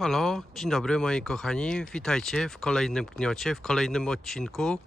Halo, dzień dobry moi kochani, witajcie w kolejnym gniocie, w kolejnym odcinku.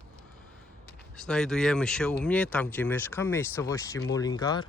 Znajdujemy się u mnie, tam gdzie mieszkam, miejscowości Mullingar.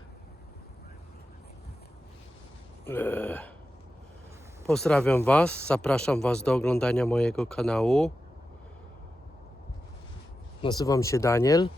Eee. Pozdrawiam Was, zapraszam Was do oglądania mojego kanału. Nazywam się Daniel.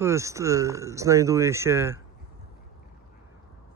Tu jest, e, znajduje się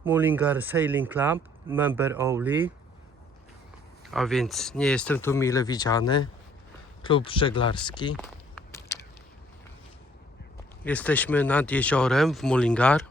Mullingar Sailing Club, member only. A więc nie jestem tu mile widziany. Klub żeglarski. Jesteśmy nad jeziorem w Mullingar.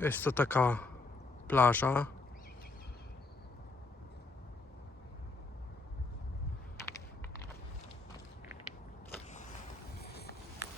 Jest to taka plaża.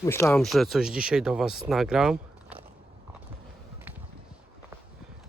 Myślałem, że coś dzisiaj do Was nagram.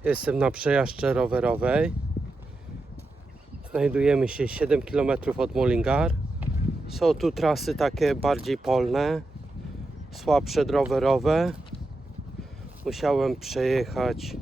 Jestem na przejażdżce rowerowej. Znajdujemy się 7 km od Mullingar. Są tu trasy takie bardziej polne, słabsze rowerowe. Musiałem przejechać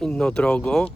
inną drogą.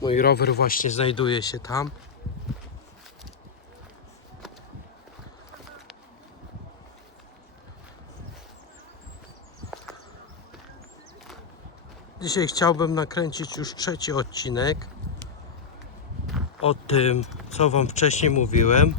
Mój rower właśnie znajduje się tam. Dzisiaj chciałbym nakręcić już trzeci odcinek o tym, co Wam wcześniej mówiłem.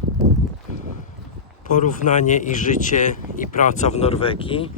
Porównanie i życie i praca w Norwegii.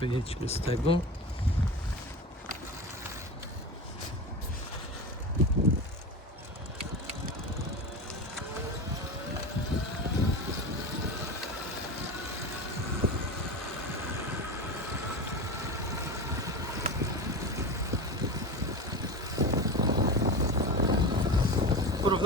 Wyjedźmy z tego.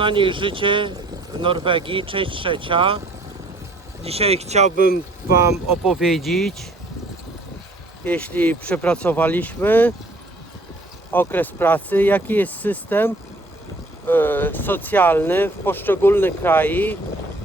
Porównanie i życie w Norwegii, część trzecia. Dzisiaj chciałbym Wam opowiedzieć, jeśli przepracowaliśmy okres pracy, jaki jest system e, socjalny w poszczególnych krajach,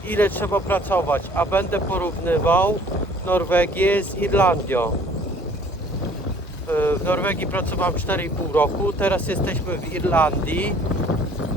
ile trzeba pracować, a będę porównywał Norwegię z Irlandią. E, W Norwegii pracowałem 4,5 roku, teraz jesteśmy w Irlandii.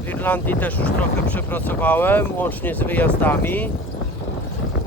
W Irlandii też już trochę przepracowałem, łącznie z wyjazdami.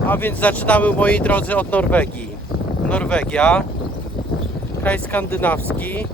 A więc zaczynamy moi drodzy od Norwegii. Norwegia, kraj skandynawski.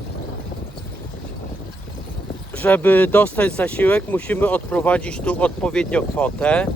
Żeby dostać zasiłek, musimy odprowadzić tu odpowiednią kwotę.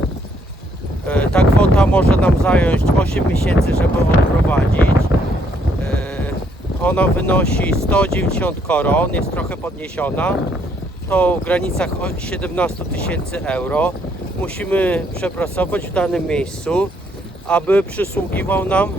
E, Ta kwota może nam zająć 8 miesięcy, żeby odprowadzić. E, Ona wynosi 190 koron, jest trochę podniesiona. To w granicach o- 17 tysięcy euro. Musimy przepracować w danym miejscu, aby przysługiwał nam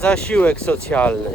zasiłek socjalny.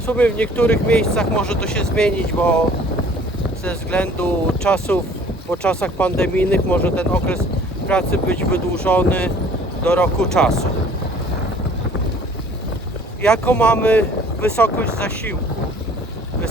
W sumie w niektórych miejscach może to się zmienić, bo ze względu czasów, po czasach pandemijnych może ten okres pracy być wydłużony do roku czasu. Jaką mamy wysokość zasiłku?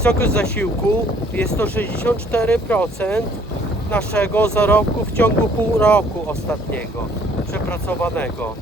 Wysokość zasiłku jest to 64% naszego zarobku w ciągu pół roku ostatniego przepracowanego.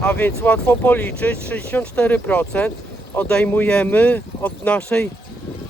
A więc łatwo policzyć, 64% odejmujemy od naszej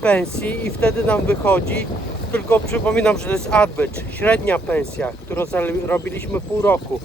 pensji i wtedy nam wychodzi, tylko przypominam, że to jest adbyt, średnia pensja, którą zarobiliśmy pół roku.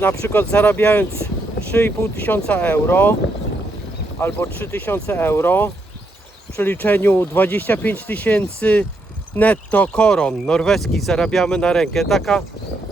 Na przykład zarabiając 3,5 tysiąca euro albo 3 tysiące euro, w przeliczeniu 25 tysięcy netto koron norweskich zarabiamy na rękę. Taka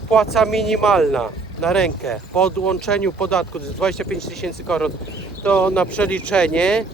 płaca minimalna na rękę po odłączeniu podatku to jest 25 tysięcy koron. To na przeliczenie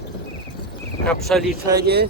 na przeliczenie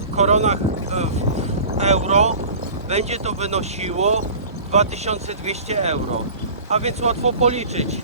w koronach e, w euro będzie to wynosiło 2200 euro. A więc łatwo policzyć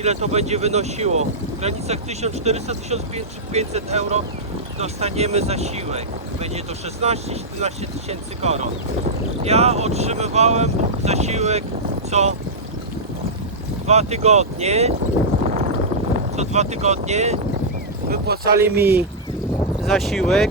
ile to będzie wynosiło. W granicach 1400-1500 euro dostaniemy zasiłek. Będzie to 16-17 tysięcy koron. Ja otrzymywałem zasiłek co dwa tygodnie. Co dwa tygodnie wypłacali mi zasiłek.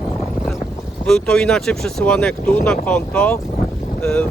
Był to inaczej przesyłany jak tu na konto.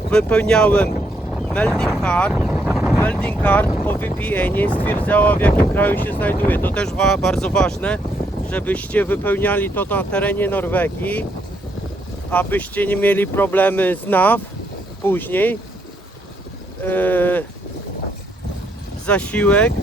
E, Wypełniałem melding card. Melding card po VPN stwierdzała w jakim kraju się znajduje. To też wa- bardzo ważne, żebyście wypełniali to na terenie Norwegii, abyście nie mieli problemy z NAW później. E, Zasiłek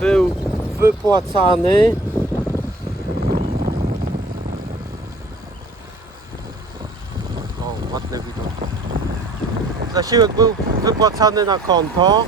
był wypłacany Zasiłek był wypłacany na konto.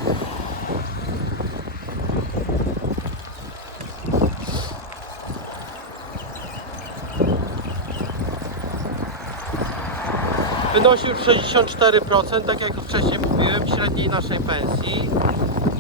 Wynosił 64%, tak jak wcześniej mówiłem, średniej naszej pensji.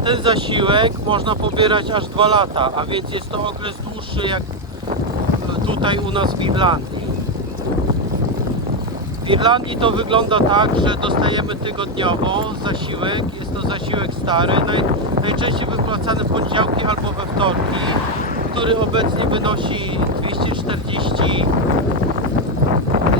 Ten zasiłek można pobierać aż 2 lata, a więc jest to okres dłuższy jak tutaj u nas w Irlandii. W Irlandii to wygląda tak, że dostajemy tygodniowo zasiłek. Jest to zasiłek stary, naj, najczęściej wypłacany w poniedziałki albo we wtorki, który obecnie wynosi 240,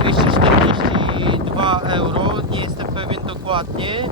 242 euro. Nie jestem pewien dokładnie. Eee,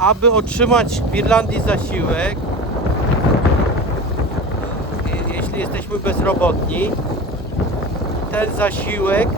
Aby otrzymać w Irlandii zasiłek, jesteśmy bezrobotni, ten zasiłek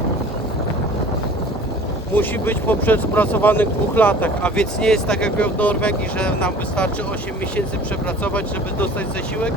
musi być po przepracowanych dwóch latach, a więc nie jest tak jak w Norwegii, że nam wystarczy 8 miesięcy przepracować, żeby dostać zasiłek,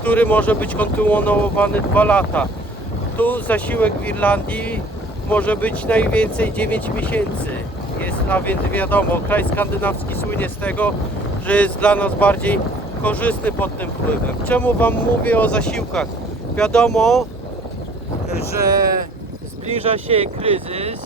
który może być kontynuowany 2 lata. Tu zasiłek w Irlandii może być najwięcej 9 miesięcy. Jest, a więc wiadomo, kraj skandynawski słynie z tego, że jest dla nas bardziej korzystny pod tym wpływem. Czemu Wam mówię o zasiłkach? Wiadomo, że zbliża się kryzys,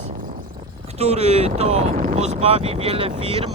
który to pozbawi wiele firm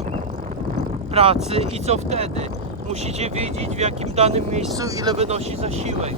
pracy i co wtedy? Musicie wiedzieć w jakim danym miejscu ile wynosi zasiłek.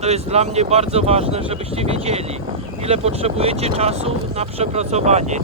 To jest dla mnie bardzo ważne, żebyście wiedzieli, ile potrzebujecie czasu na przepracowanie.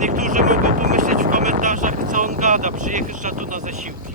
Niektórzy mogą pomyśleć w komentarzach, co on gada, przyjeżdża tu na zasiłki.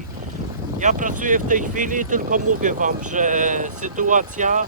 Ja pracuję w tej chwili, tylko mówię Wam, że sytuacja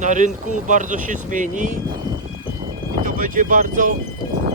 na rynku bardzo się zmieni i to będzie bardzo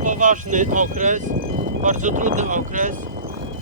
poważny okres, bardzo trudny okres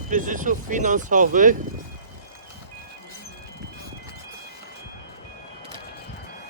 kryzysów finansowych.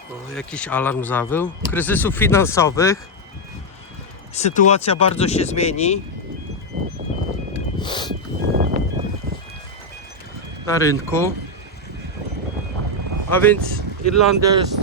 O, jakiś alarm zawył. Kryzysów finansowych. Sytuacja bardzo się zmieni. Na rynku. A więc Irlandia jest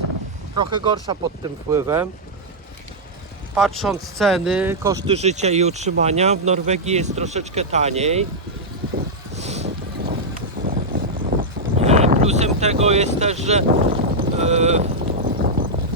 trochę gorsza pod tym wpływem. Patrząc ceny, koszty życia i utrzymania, w Norwegii jest troszeczkę taniej. E, Plusem tego jest też, że e,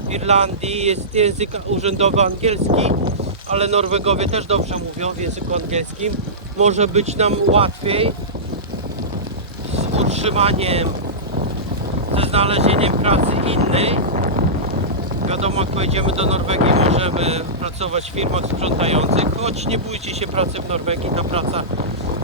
w Irlandii jest język urzędowy angielski, ale Norwegowie też dobrze mówią w języku angielskim. Może być nam łatwiej utrzymaniem, ze znalezieniem pracy innej. Wiadomo, jak pojedziemy do Norwegii, możemy pracować w firmach sprzątających, choć nie bójcie się pracy w Norwegii, ta praca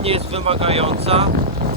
nie jest wymagająca.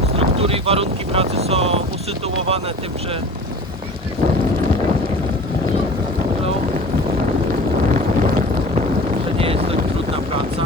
Struktury i warunki pracy są usytuowane tym, że no, że nie jest to trudna praca.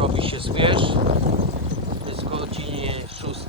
Robi się zwierz. Jest godzinie 6.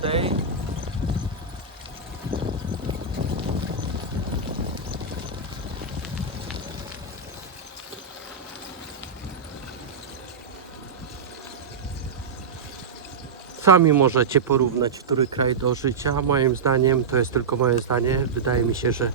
Sami możecie porównać, który kraj do życia. Moim zdaniem, to jest tylko moje zdanie, wydaje mi się, że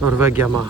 Norwegia ma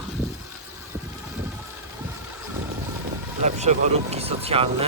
lepsze warunki socjalne.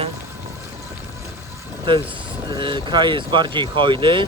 Ten e, kraj jest bardziej hojny.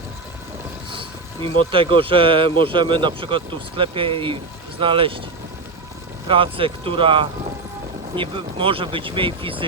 Mimo tego, że możemy na przykład tu w sklepie i znaleźć pracę, która nie może być mniej fizyczna